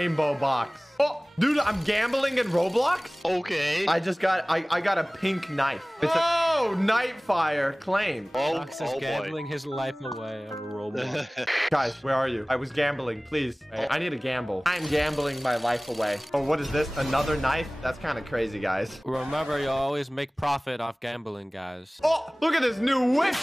rainbow box. Oh, dude, I'm gambling in Roblox. Okay. I just got I, I got a pink knife. It's a, oh, Nightfire claim. oh, Fox is oh boy. his life away over Roblox. Guys, where are you? I was gambling. Please. Hey, I need a gamble. I'm gambling my life away. Oh, what is this? Another knife? That's kind of crazy, guys. Remember, you always make profit off gambling, guys. Oh, look at this new whip.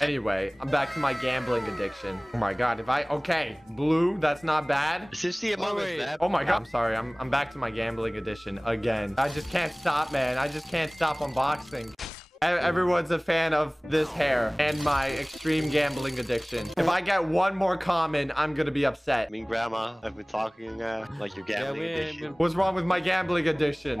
Anyway, I'm back to my gambling addiction. Oh my god, if I okay, blue, that's not bad. Is this the Among Us oh, wait. map? Oh my god, I'm sorry. I'm I'm back to my gambling edition again. I just can't stop, man. I just can't stop unboxing. Everyone's a fan of this hair and my extreme gambling addiction. If I get one more comment, I'm gonna be upset. Me and Grandma have been talking uh, like your Yeah, gambling we ain't addiction. been- What's wrong with my gambling addiction?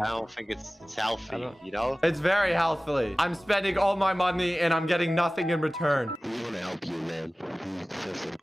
I don't think it's, it's healthy, you know? It's very healthy. I'm spending all my money and I'm getting nothing in return. We want to help you, man.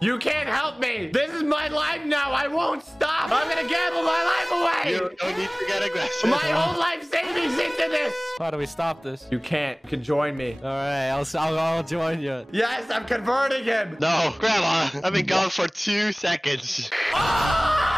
You can't help me. This is my life now. I won't stop. I'm gonna gamble my life away. You don't need to get aggressive. My whole life savings into this. How do we stop this? You can't. You can join me. All right, I'll, I'll, I'll join you. Yes, I'm converting him. No, Grandma, I've been gone for two seconds. Oh!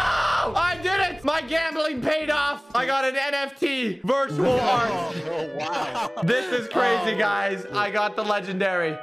I did it. My gambling paid off. I got an NFT virtual oh, art. Oh, wow. This is crazy, oh. guys. I got the legendary.